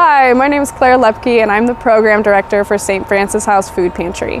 Hi, my name is Claire Lepke and I'm the Program Director for St. Francis House Food Pantry.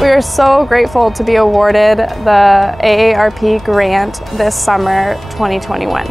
We are so grateful to be awarded the AARP grant this summer 2021.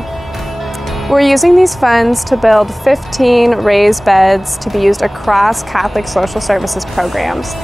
We're using these funds to build 15 raised beds to be used across Catholic social services programs.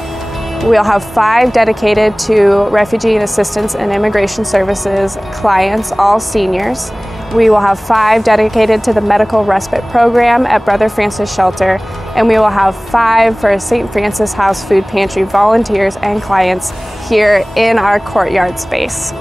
We'll have five dedicated to refugee and assistance and immigration services clients, all seniors. We will have five dedicated to the medical respite program at Brother Francis Shelter, and we will have five for St. Francis House Food Pantry volunteers and clients here in our courtyard space.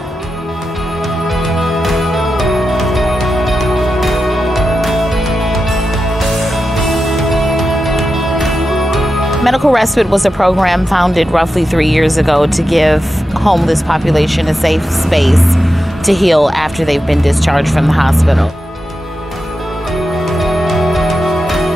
Medical Respite was a program founded roughly three years ago to give homeless population a safe space to heal after they've been discharged from the hospital.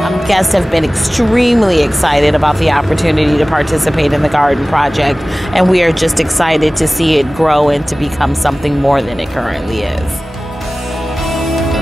Um, guests have been extremely excited about the opportunity to participate in the garden project, and we are just excited to see it grow and to become something more than it currently is.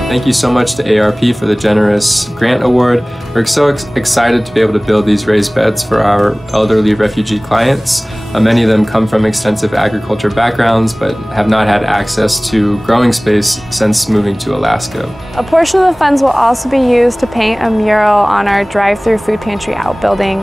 Thank you so much to AARP for the generous grant award. We're so ex excited to be able to build these raised beds for our elderly refugee clients. Uh, many of them come from extensive agriculture backgrounds but have not had access to growing space since moving to Alaska. A portion of the funds will also be used to paint a mural on our drive-through food pantry outbuilding.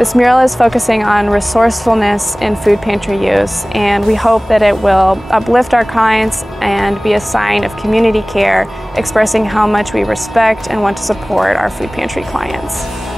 This mural is focusing on resourcefulness in food pantry use, and we hope that it will uplift our clients and be a sign of community care, expressing how much we respect and want to support our food pantry clients.